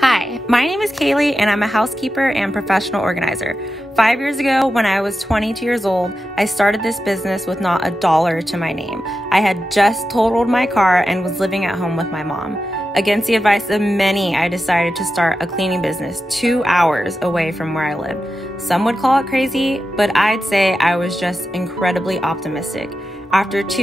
Hi, my name is Kaylee, and I'm a housekeeper and professional organizer. Five years ago, when I was 22 years old, I started this business with not a dollar to my name. I had just totaled my car and was living at home with my mom. Against the advice of many, I decided to start a cleaning business two hours away from where I lived. Some would call it crazy, but I'd say I was just incredibly optimistic. After two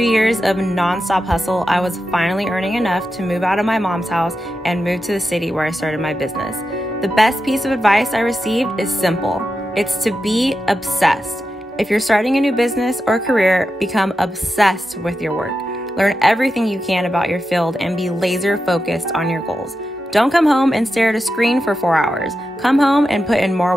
years of nonstop hustle, I was finally earning enough to move out of my mom's house and move to the city where I started my business. The best piece of advice I received is simple it's to be obsessed. If you're starting a new business or career, become obsessed with your work. Learn everything you can about your field and be laser focused on your goals. Don't come home and stare at a screen for four hours. Come home and put in more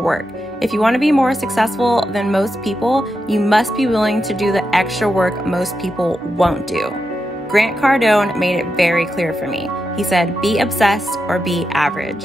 work. If you want to be more successful than most people, you must be willing to do the extra work most people won't do. Grant Cardone made it very clear for me. He said, be obsessed or be average.